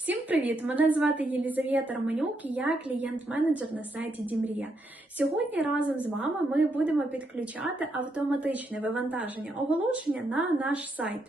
Всім привіт! Мене звати Єлізавета Романюк і я клієнт-менеджер на сайті Дімрія. Сьогодні разом з вами ми будемо підключати автоматичне вивантаження оголошення на наш сайт.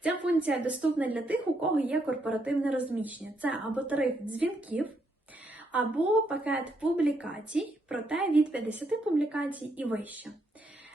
Ця функція доступна для тих, у кого є корпоративне розміщення. Це або тариф дзвінків, або пакет публікацій, проте від 50 публікацій і вище.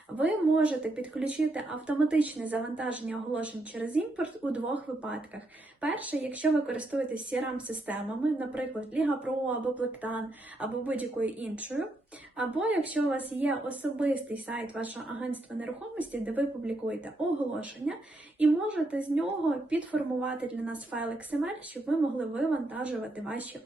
Ви можете підключити автоматичне завантаження оголошень через імпорт у двох випадках. Перше, якщо ви користуєтесь CRM-системами, наприклад, Liga Pro або Plectan, або будь-якою іншою, або якщо у вас є особистий сайт вашого агентства нерухомості, де ви публікуєте оголошення, і можете з нього підформувати для нас файл XML, щоб ви могли вивантажувати ваші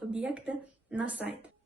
об'єкти на сайт.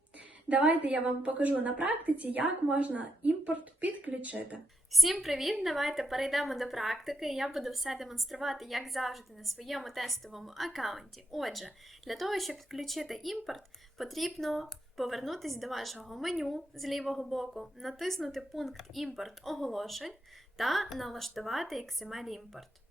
Давайте я вам покажу на практиці, як можна імпорт підключити. Всім привіт! Давайте перейдемо до практики. Я буду все демонструвати, як завжди, на своєму тестовому аккаунті. Отже, для того, щоб підключити імпорт, потрібно повернутися до вашого меню з лівого боку, натиснути пункт Імпорт оголошень та налаштувати XML імпорт.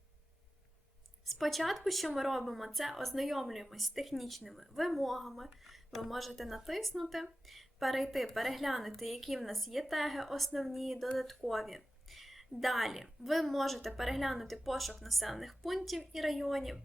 Спочатку, що ми робимо, це ознайомлюємось з технічними вимогами. Ви можете натиснути, перейти, переглянути, які в нас є теги, основні, додаткові. Далі ви можете переглянути пошук населених пунктів і районів,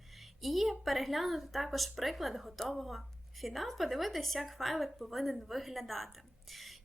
і переглянути також приклад готового фіда, подивитися, як файлик повинен виглядати.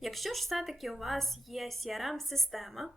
Якщо ж все-таки у вас є CRM-система,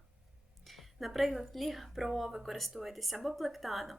наприклад, Liga Pro ви користуєтесь або плектаном,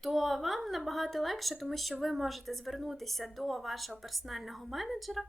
то вам набагато легше, тому що ви можете звернутися до вашого персонального менеджера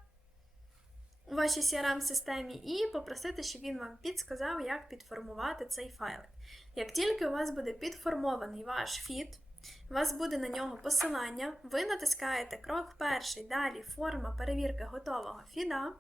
у вашій CRM-системі і попросити, щоб він вам підсказав, як підформувати цей файлик. Як тільки у вас буде підформований ваш фіт, у вас буде на нього посилання, ви натискаєте крок перший, далі форма перевірки готового фіда,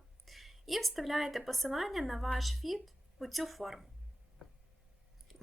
і вставляєте посилання на ваш фіт у цю форму.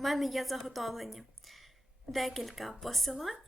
У мене є заготовлені декілька посилань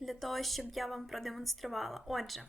для того, щоб я вам продемонструвала. Отже,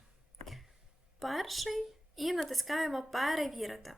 перший і натискаємо Перевірити.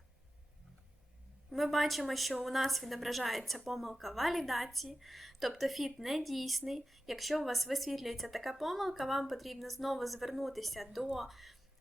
Ми бачимо, що у нас відображається помилка валідації, тобто фіт не дійсний. Якщо у вас висвітлюється така помилка, вам потрібно знову звернутися до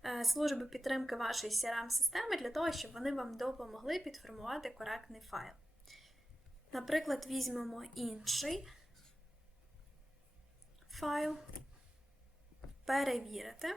е, служби підтримки вашої CRM-системи для того, щоб вони вам допомогли підформувати коректний файл. Наприклад, візьмемо інший файл, перевірити.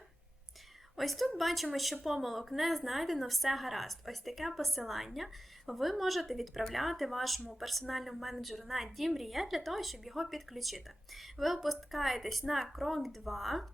Ось тут бачимо, що помилок не знайдено, все гаразд. Ось таке посилання ви можете відправляти вашому персональному менеджеру на Дімрія для того, щоб його підключити. Ви опускаєтесь на крок 2,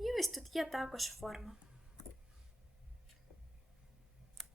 і ось тут є також форма.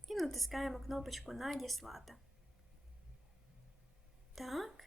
І натискаємо кнопочку Надіслати. Так.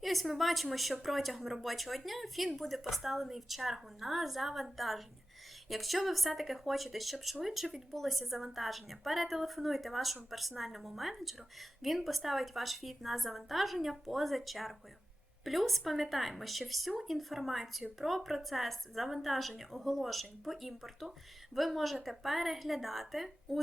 І ось ми бачимо, що протягом робочого дня фін буде поставлений в чергу на завантаження. Якщо ви все-таки хочете, щоб швидше відбулося завантаження, перетелефонуйте вашому персональному менеджеру, він поставить ваш фід на завантаження поза чергою. Плюс пам'ятаємо, що всю інформацію про процес завантаження оголошень по імпорту ви можете переглядати у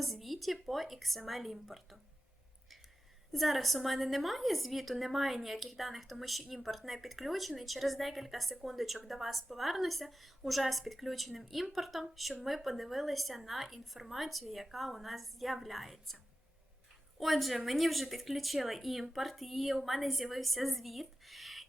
звіті по XML імпорту. Зараз у мене немає звіту, немає ніяких даних, тому що імпорт не підключений. Через декілька секундочок до вас повернуся уже з підключеним імпортом, щоб ми подивилися на інформацію, яка у нас з'являється. Отже, мені вже підключили імпорт, і у мене з'явився звіт.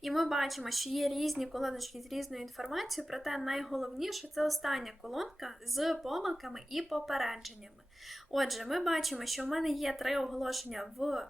І ми бачимо, що є різні колоночки з різною інформацією, проте найголовніше це остання колонка з помилками і попередженнями. Отже, ми бачимо, що в мене є три оголошення в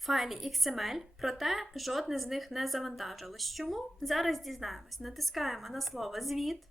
файлі XML, проте жодне з них не завантажилось. Чому? Зараз дізнаємось. Натискаємо на слово звіт.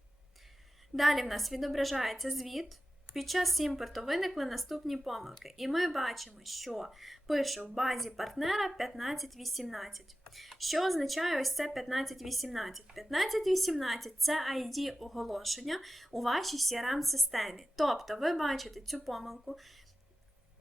Далі в нас відображається звіт. Під час імпорту виникли наступні помилки, і ми бачимо, що пише в базі партнера 1518. Що означає ось це 1518? 1518 це ID оголошення у вашій CRM-системі. Тобто ви бачите цю помилку,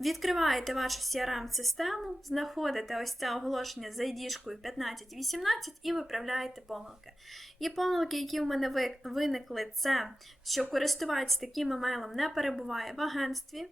Відкриваєте вашу CRM-систему, знаходите ось це оголошення з ID-шкою 1518 і виправляєте помилки. І помилки, які в мене виникли, це що користувач таким емейлом не перебуває в агентстві.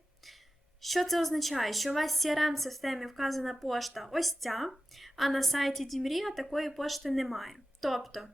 Що це означає? Що у вас в CRM-системі вказана пошта ось ця, а на сайті Дімрія такої пошти немає. Тобто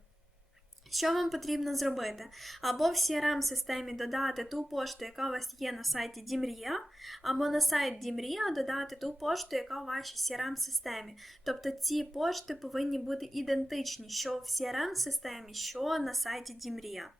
Що вам потрібно зробити? Або в CRM-системі додати ту пошту, яка у вас є на сайті Дімрія, або на сайт Дімрія додати ту пошту, яка у вашій CRM-системі. Тобто ці пошти повинні бути ідентичні, що в CRM-системі, що на сайті Дімрія.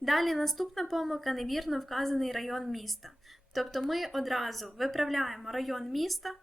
Далі наступна помилка невірно вказаний район міста. Тобто ми одразу виправляємо район міста.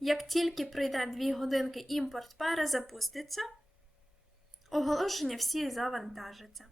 Як тільки пройде 2 годинки, імпорт перезапуститься, оголошення всі завантажаться.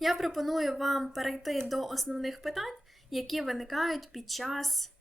Я пропоную вам перейти до основних питань, які виникають під час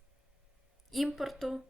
імпорту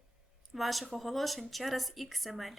ваших оголошень через XML.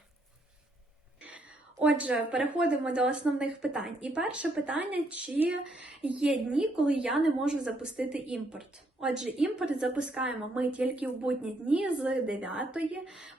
Отже, переходимо до основних питань. І перше питання: чи є дні, коли я не можу запустити імпорт? Отже, імпорт запускаємо ми тільки в будні дні з 9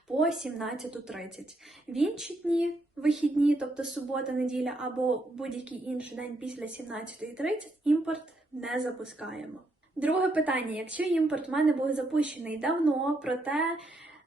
по 17.30. В інші дні, вихідні, тобто субота, неділя або будь-який інший день після 17.30, імпорт не запускаємо. Друге питання: якщо імпорт в мене був запущений давно, проте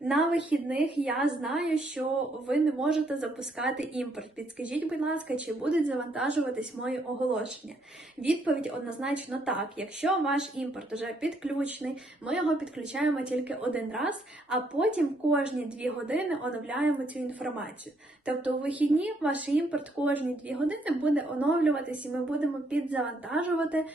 на вихідних я знаю, що ви не можете запускати імпорт. Підскажіть, будь ласка, чи будуть завантажуватись мої оголошення? Відповідь однозначно так. Якщо ваш імпорт вже підключений, ми його підключаємо тільки один раз, а потім кожні дві години оновляємо цю інформацію. Тобто у вихідні ваш імпорт кожні дві години буде оновлюватись, і ми будемо підзавантажувати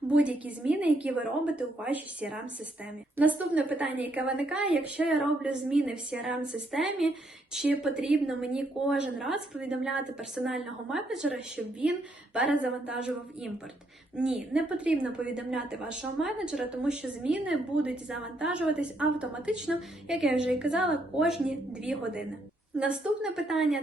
будь-які зміни, які ви робите у вашій CRM-системі. Наступне питання, яке виникає, якщо я роблю зміни в CRM-системі, чи потрібно мені кожен раз повідомляти персонального менеджера, щоб він перезавантажував імпорт? Ні, не потрібно повідомляти вашого менеджера, тому що зміни будуть завантажуватись автоматично, як я вже і казала, кожні 2 години. Наступне питання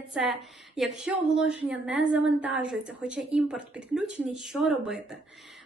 це якщо оголошення не завантажується, хоча імпорт підключений, що робити?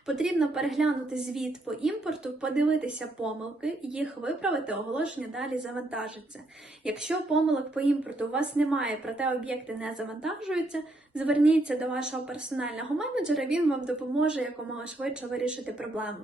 Потрібно переглянути звіт по імпорту, подивитися помилки, їх виправити, оголошення далі завантажиться. Якщо помилок по імпорту у вас немає, проте об'єкти не завантажуються, зверніться до вашого персонального менеджера, він вам допоможе якомога швидше вирішити проблему.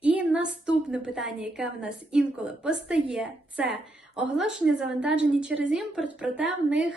І наступне питання, яке в нас інколи постає, це оголошення завантажені через імпорт, проте в них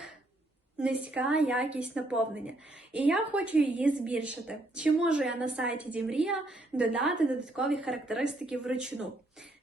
низька якість наповнення. І я хочу її збільшити. Чи можу я на сайті Дімрія додати додаткові характеристики вручну?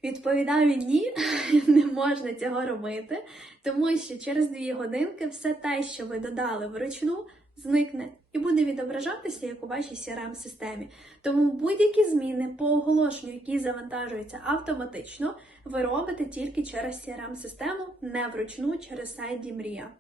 Відповідаю ні, не можна цього робити, тому що через дві годинки все те, що ви додали вручну, зникне і буде відображатися як у вашій CRM-системі. Тому будь-які зміни по оголошенню, які завантажуються автоматично, ви робите тільки через CRM-систему, не вручну через сайт Дімрія.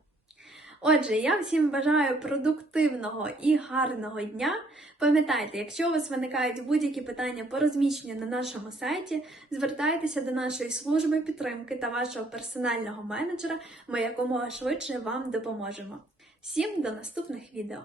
Отже, я всім бажаю продуктивного і гарного дня. Пам'ятайте, якщо у вас виникають будь-які питання по розміщенню на нашому сайті, звертайтеся до нашої служби підтримки та вашого персонального менеджера. Ми якомога швидше вам допоможемо. Всім до наступних відео!